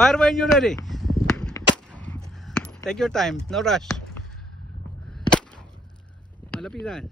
Fire when you're ready. Take your time, no rush. Malapitan.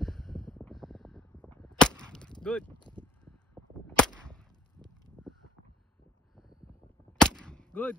Good. Good.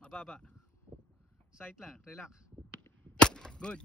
Mababa. Sight lang, relax. Good.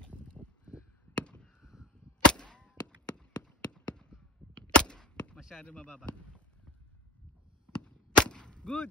Masyado mababa. Good.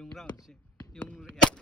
Yung round, si- yung yeah.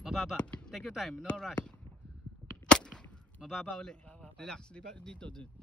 Mababa. Take your time, no rush. Mababa uli. Relax, di ba dito dun.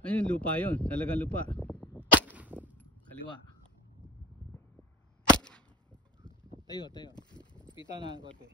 Ah. ayun, lupa yun. Talagang lupa. Kaliwa. Tayo, tayo. Pita na ang kote.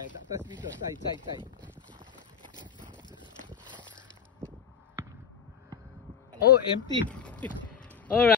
Ay, tak atas pintu. Sai, sai, sai. Oh, empty. Alright.